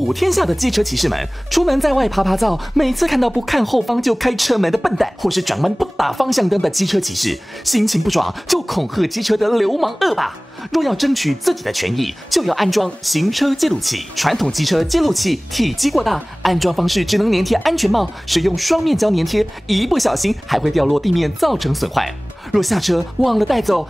普天下的机车骑士们，出门在外爬爬灶，每次看到不看后方就开车门的笨蛋，或是转弯不打方向灯的机车骑士，心情不爽就恐吓机车的流氓恶霸。若要争取自己的权益，就要安装行车记录器。传统机车记录器体积过大，安装方式只能粘贴安全帽，使用双面胶粘贴，一不小心还会掉落地面，造成损坏。若下车忘了带走，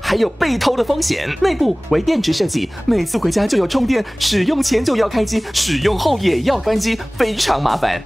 还有被偷的风险。内部为电池设计，每次回家就要充电，使用前就要开机，使用后也要关机，非常麻烦。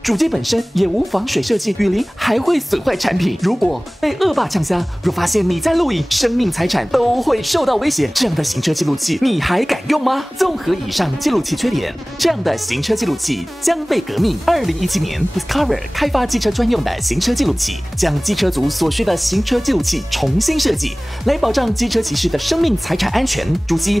主机本身也无防水设计，雨淋还会损坏产品。如果被恶霸呛瞎，若发现你在录影，生命财产都会受到威胁。这样的行车记录器，你还敢用吗？综合以上记录器缺点，这样的行车记录器将被革命。二零一七年，Discover 开发机车专用的行车记录器，将机车族所需的行车记录器重新设计，来保障机车骑士的生命财产安全。主机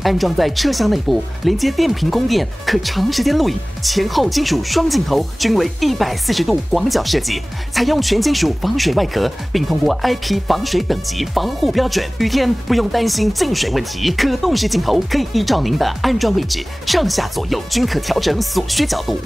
安装在车厢内部，连接电瓶供电，可长时间录影。前后金属双镜头均为一。百四十度广角设计，采用全金属防水外壳，并通过 IP 防水等级防护标准，雨天不用担心进水问题。可动式镜头可以依照您的安装位置，上下左右均可调整所需角度。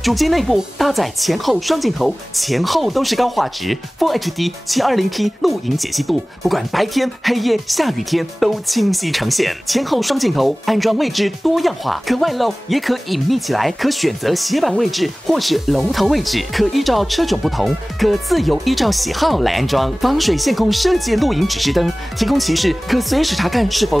主机内部搭载前后双镜头，前后都是高画质，Full HD 七二零 P 录影解析度，不管白天、黑夜、下雨天都清晰呈现。前后双镜头安装位置多样化，可外露也可隐秘起来，可选择斜板位置或是龙头位置，可依照车种不同，可自由依照喜好来安装。防水线控设计录影指示灯，提供骑士可随时查看是否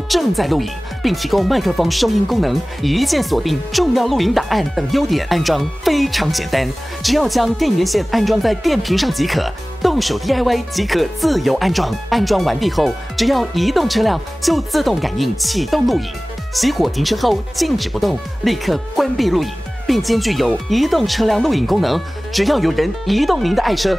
正在录影，并提供麦克风收音功能，一键锁定重要录影档案等优点。安装非。非常简单，只要将电源线安装在电瓶上即可，动手 DIY 即可自由安装。安装完毕后，只要移动车辆就自动感应启动录影。熄火停车后静止不动，立刻关闭录影，并兼具有移动车辆录影功能。只要有人移动您的爱车，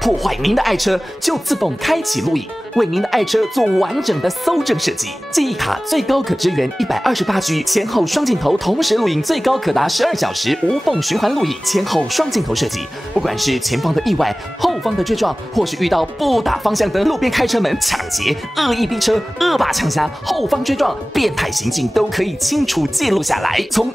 破坏您的爱车，就自动开启录影。为您的爱车做完整的搜证设计，记忆卡最高可支援一百二十八 G，前后双镜头同时录影，最高可达十二小时无缝循环录影。前后双镜头设计，不管是前方的意外、后方的追撞，或是遇到不打方向灯、路边开车门、抢劫、恶意逼车、恶霸抢侠、后方追撞、变态行径，都可以清楚记录下来。从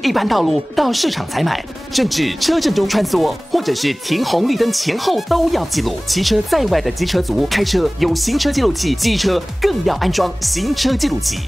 一般道路到市场采买，甚至车阵中穿梭，或者是停红绿灯前后都要记录。骑车在外的机车族，开车有行车记录器。机车更要安装行车记录器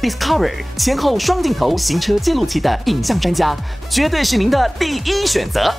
，Discover 前后双镜头行车记录器的影像专家，绝对是您的第一选择。